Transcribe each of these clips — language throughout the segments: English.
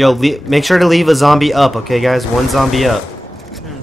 Yo, make sure to leave a zombie up, okay, guys? One zombie up.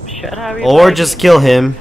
Should I Or just kill him.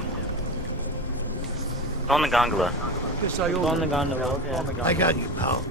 On the gondola. on the gondola. Okay. I got you, pal.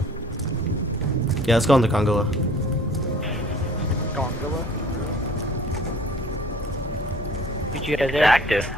Yeah, let's go on the gondola. Gondola? Did you guys It's there? active.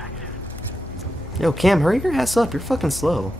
Yo, Cam, hurry your ass up. You're fucking slow.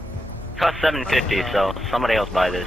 Cost 750, so somebody else buy this.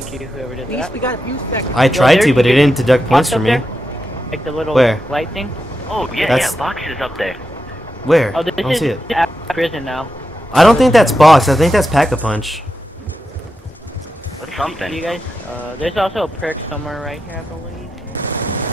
Thank you, whoever did Please, that. we got a few seconds. I tried to, but it didn't deduct points box for me. there? Like the little Where? light thing? Oh, yeah, That's- yeah, boxes up there. Where? Oh, I don't is see it. at prison now. I don't think that's box. I think that's pack a punch. What's something? you guys? Uh, there's also a perk somewhere right here, I believe.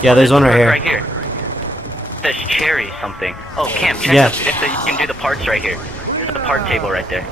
Yeah, there's one right here. Right here. Says cherry something. Oh, Cam, check Yeah. if the, you can do the parts right here. There's the part table right there.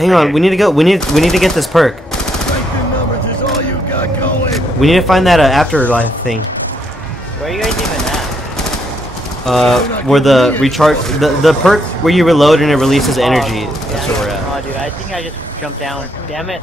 Hang on, we need to go. We need we need to get this perk. Strength in numbers is all you got going. We need to find that uh, afterlife thing. Where are you guys even at? Uh, where the recharge the the perk where you reload and it releases energy. Oh, That's where we're at. Oh, dude, I think I just jumped down. Damn it.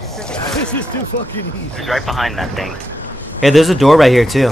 This is too fucking easy. It's right behind that thing. Hey, there's a door right here too.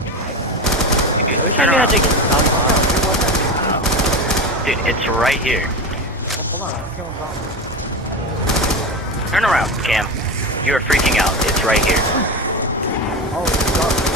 I wish I Turn knew how around. to get some off. Dude, it's right here. Hold on, I'm killing zombies. Turn around, Cam. You are freaking out. It's right here. Oh, it's zombies.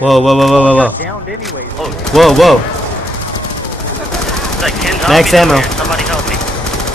Whoa, whoa, whoa, whoa, whoa, whoa, downed anyways. Oh, whoa, whoa! it's like 10 zombies Max ammo. there. Somebody help me.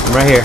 I'm right here.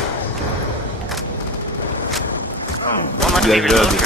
One must be reloaded.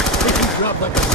Drop like a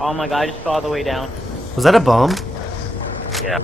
Oh my god, I just fell all the way down. Was that a bomb? Yeah.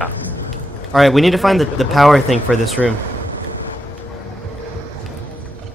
All right, we need to find the the power thing for this room.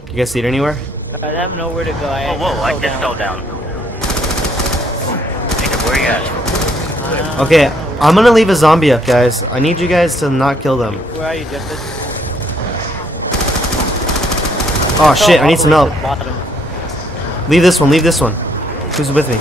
You guys see it anywhere? I have nowhere to go. I Oh, whoa, I fell just fell down. Jacob, where you at? Uh, Okay, I'm gonna leave a zombie up, guys. I need you guys to not kill them. Where are you, Justice? Oh shit, I need some help. Leave this one, leave this one. Who's with me?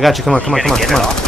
I got you, come on, come on, come on, gonna come get on. it off?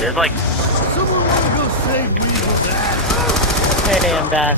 There's like, Someone wanna go save Weasel's ass? Hey, I'm back.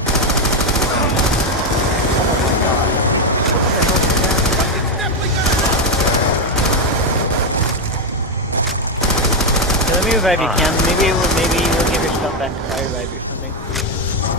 Let me revive you, Cam. Maybe it will, maybe you'll give your stuff back if I revive you or something.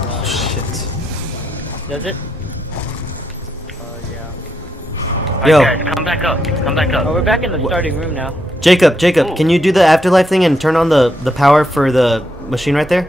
Oh shit. Does it? Alright Yo. guys, come back up. Come back up. Oh, up. we're back in the starting room now. Jacob, Jacob, Ooh. can you do the afterlife thing and turn on the the power for the machine right there?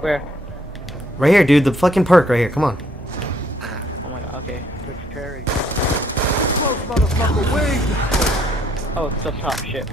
Where? Right here, dude. The fucking perk right here. Come on. Oh my god, okay. Which Perry? Close, motherfucker, wait! Oh, it's up top, shit.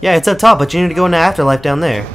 Yeah, it's up top, but you need to go into afterlife down there.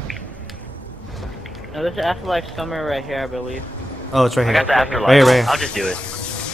No, this is Afterlife somewhere right here, I believe. Oh, it's right I here. got the afterlife. Right here, right here. I'll just do it.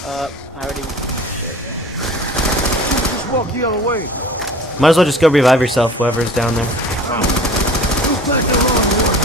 Uh, I already... Shit. Walk the other way. Might as well just go revive yourself, whoever's down there. Looks like the wrong one.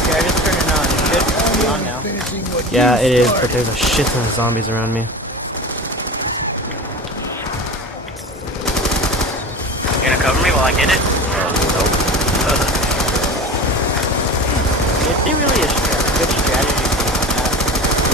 Okay, I just turned it on. It should be on now. Finishing what Yeah, it is, but there's a shit ton of zombies around me. You gonna cover me while I get it? Nope. Is it really a stra- good strategy for that?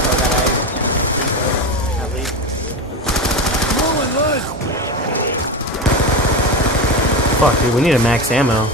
Or that I can think of, at least. Rolling, Lud. Fuck, dude, we need a max ammo.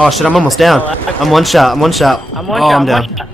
Oh shit, I'm almost down. I'm one shot. I'm one shot. I'm one oh, shot. I'm I'm down.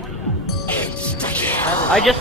I just...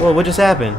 Whoa, what just happened?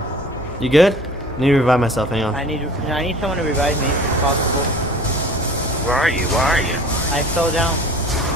You good? I need to revive myself. Hang on. I need I need someone to revive me if possible. Where are you? Where are you? I fell down.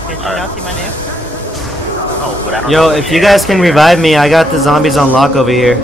Can you not see my name? Oh, but I don't Yo, know if you guys can revive me, I got the zombies on lock over here.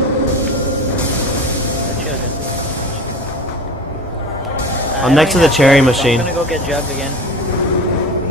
I'm next to the cherry machine. I'm gonna go get Jug again.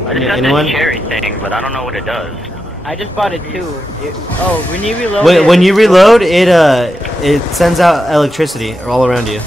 I just got Anyone? this cherry thing, but I don't know what it does. I just bought it too. It, oh, when you reload When, it, when you reload, it uh, it sends out electricity all around you.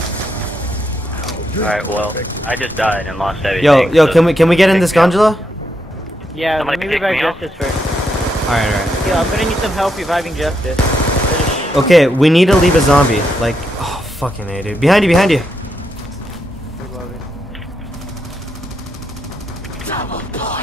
Alright, well, I just died and lost everything. Yo, yo, so- can we can we get in this gondola? Yeah, Somebody let me revive me up? Justice first. All right, all right. Yeah, I'm gonna need some help reviving Justice. Okay, we need to leave a zombie. Like, oh, fucking A, dude. Behind you, behind you.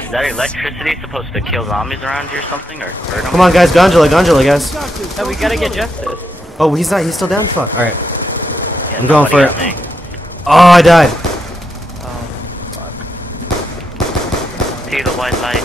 Is that electricity supposed to kill zombies around you or something, or hurt them? Come on, guys. Gondola, gondola, guys. No, we gotta get justice. Oh, he's not. He's still down? Fuck. Alright. Yeah, I'm going for it. me. Oh, I died. See the white light?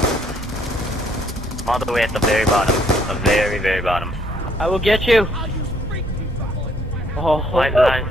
All the way at the very bottom. The very, very bottom. I will get you. Oh, White light.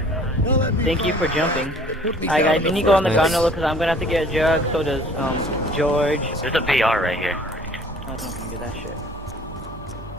thank you for jumping. Alright guys, we need to go on the Nice. gondola because I'm gonna have to get a jug. So does um George. There's a BR right here. I don't think do that shit.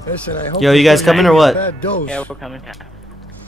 Listen, I hope Yo, you guys coming or what? Yeah, we're coming.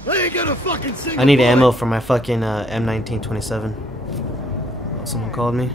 I ain't gonna fucking I need a ammo for my fucking uh, M1927. Someone called me.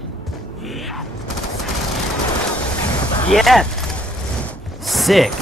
Yes. Sick.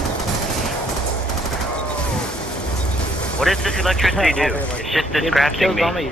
What does this electricity do? It's just It distracting kills me.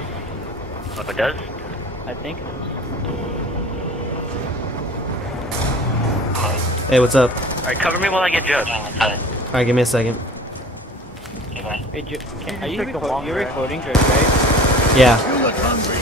Zombies, Oh, it does? I think. Hey, what's up? Alright, cover me while I get judged. Alright, give me a second. Wait, Ju- can, are you reco- you're recording, George, right? Yeah. You look hungry.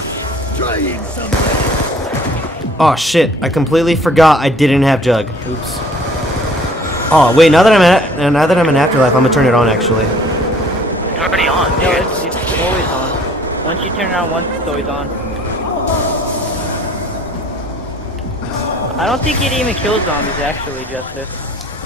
Try eating something. Oh shit! I completely forgot I didn't have jug. Oops. Oh wait, now that I'm at now that I'm in afterlife, I'm gonna turn it on actually. It's already on, dude. it's, it's always on. Once you turn it on once, it's always on. I don't think it even kills zombies, actually, Justice.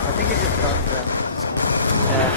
I think it just stuns them. Yeah.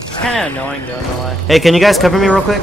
It's kind of annoying, though, no lie. Hey, can you guys cover me real quick?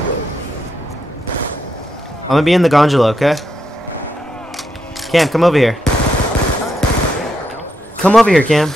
I'm gonna be in the gondola, okay? Cam, come over here. Come over here, Cam.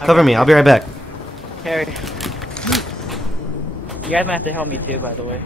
Cover me. I'll be right back. Harry. You guys might have to help me, too, by the way.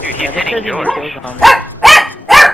Dude, he's Yeah, hitting doesn't George. kill zombies.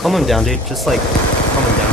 Calm him down, dude. Just like calm him down.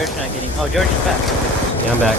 Make sure George's not getting... Oh, George is back. Yeah, I'm back.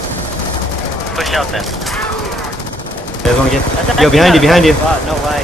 Push out then. You guys wanna get? That's Yo, behind you, behind you. spot, no lie.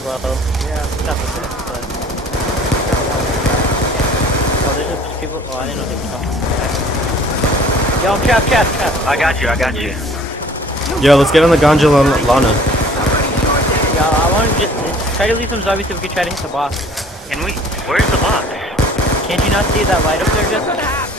Well, yeah, it's not the but... Oh, there's just people... Oh, I didn't know they were coming. Yo, I'm trapped, trapped, trapped. I got you, I got you. Yo, let's get on the gondola, Lana. Yeah, I want to just try to leave some zombies so we can try to hit the boss. Can we? Where's the box? Can't you not see that light up there, Justin?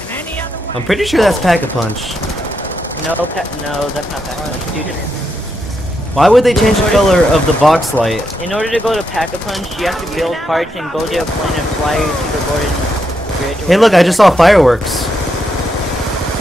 I'm pretty sure that's pack a punch. No, pe- no, that's not that. Dude, Why would they change the color of the box light? in order to go to Pack-a-Punch, you have to build parts and go to a plane and fly to the Gordon Bridge. Hey, look, I just saw fireworks.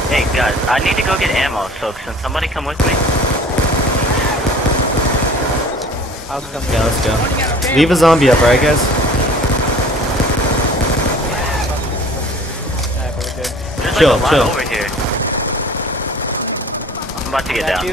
Hey guys, I need to go get ammo, so can somebody come with me? I'll come Yeah, let's go. Leave a zombie up, right, guys? Alright, we're good. There's Chill, like a lot chill. over here. I'm about to get down.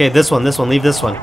Okay, this one, this one, leave this one.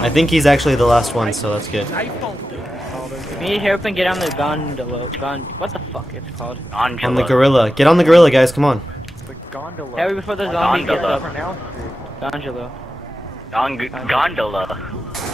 I think he's actually the last one, so that's good. We need help and get on the gondola. Gon- what the fuck it's called? Angela. On the gorilla. Get on the gorilla, guys, come on. Hurry before the zombie gets up. Gondola. Gon- gondola.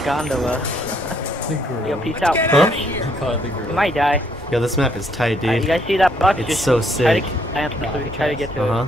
Gondola. Yo, peace out. Huh? You call it the girl. You might die. Yo, this map is tight, Uh, you guys see that box? It's Just so Try to, sick. I am, so we try to get to Uh -huh.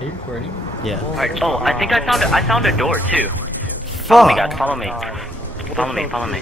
it. huh. Yeah. Alright, oh, I think I found a, I found a door too. Follow me, Fuck. guys. Follow me. Follow me. Follow me.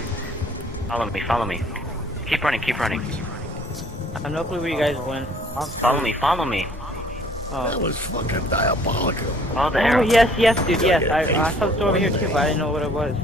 Follow me. Follow me. Keep running. Keep running. I have no clue where you guys went. Follow me. Follow me. That Oh. was fucking diabolical. Follow the Oh yes, yes, dude, yes. I, I saw the door over here too, but I didn't know what it was.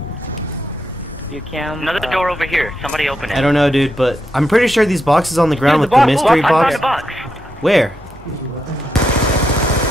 You can. Another uh, door over here. Somebody open it. I don't know, dude, but I'm pretty sure these boxes on the ground Dude, with the the box- mystery I found box. a box. Where?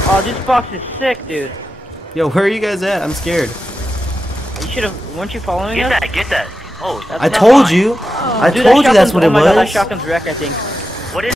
Oh, this box is sick, dude. Yo, where are you guys at? I'm scared. You should have. Weren't you following Get us? that. Get that. Oh, That's I told fine. you. I Dude, told that you that's what oh it my God, that was. shotgun's wreck, I think. what is